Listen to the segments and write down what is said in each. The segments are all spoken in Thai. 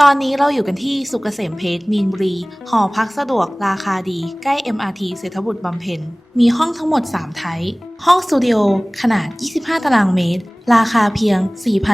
ตอนนี้เราอยู่กันที่สุกเกษมเพชรมีนบุรี หอพักสะดวกราคาดี ใกล้ MRT เศรษฐบุตรบำเพ็ญ มีห้องทั้งหมด 3 ไทป์ห้องสตูดิโอขนาด 25 ตารางเมตร ราคาเพียง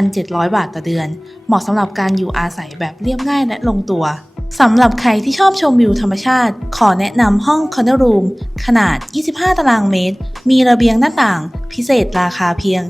4,700 บาทต่อเดือน เหมาะสำหรับการอยู่อาศัยแบบเรียบง่ายและลงตัวสำหรับใครที่ชอบชมวิวธรรมชาติ ขอแนะนำห้อง Corner Room ขนาด 25 ตารางเมตร มีระเบียงหน้าต่าง พิเศษราคาเพียง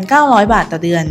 4,900 บาทต่อเดือน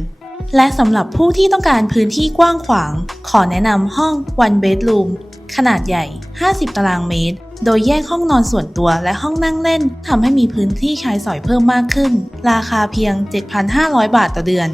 และสำหรับผู้ที่ต้องการพื้นที่กว้างขวาง ขอแนะนำห้อง One Bedroom ขนาดใหญ่ 50 ตารางเมตร โดยแยกห้องนอนส่วนตัวและห้องนั่งเล่นทำให้มีพื้นที่ใช้สอยเพิ่มมากขึ้น ราคาเพียง 7,500 บาทต่อเดือน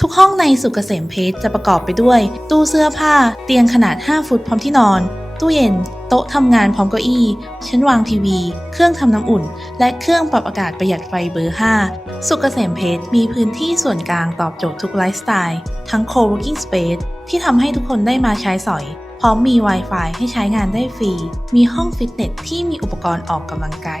ทุกห้องในสุกเกษมเพชรจะประกอบไปด้วย ตู้เสื้อผ้า เตียงขนาด 5 ฟุตพร้อมที่นอน ตู้เย็น โต๊ะทำงานพร้อมเก้าอี้ ชั้นวางทีวี เครื่องทำน้ำอุ่น และเครื่องปรับอากาศประหยัดไฟเบอร์ 5 สุกเกษมเพชรมีพื้นที่ส่วนกลางตอบโจทย์ทุกไลฟ์สไตล์ ทั้ง co-working space ที่ทำให้ทุกคนได้มาใช้สอย พร้อมมี Wi-Fi ให้ใช้งานได้ฟรี มีห้องฟิตเนสที่มีอุปกรณ์ออกกำลังกาย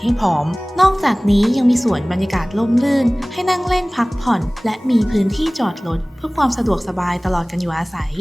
ให้พร้อม นอกจากนี้ยังมีสวนบรรยากาศร่มรื่น ให้นั่งเล่นพักผ่อน และมีพื้นที่จอดรถเพื่อความสะดวกสบายตลอดกันอยู่อาศัย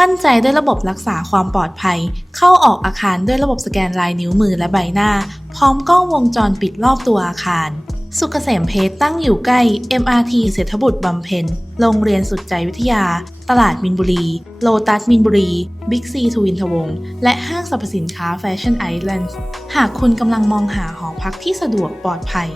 มั่นใจด้วยระบบรักษาความปลอดภัย เข้าออกอาคารด้วยระบบสแกนลายนิ้วมือและใบหน้า พร้อมกล้องวงจรปิดรอบตัวอาคาร สุกเกษมเพชรตั้งอยู่ใกล้ MRT เศรษฐบุตรบำเพ็ญ โรงเรียนสุดใจวิทยา ตลาดมินบุรี โลตัสมินบุรี บิ๊กซีทวินทวง และห้างสรรพสินค้าแฟชั่นไอแลนด์ หากคุณกำลังมองหาหอพักที่สะดวกปลอดภัย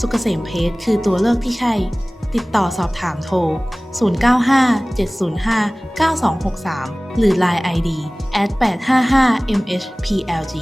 สุกเกษมเพชรคือตัวเลือกที่ใช่ ติดต่อสอบถามโทร 095 705 9263 หรือ Line ID at 855 mhplg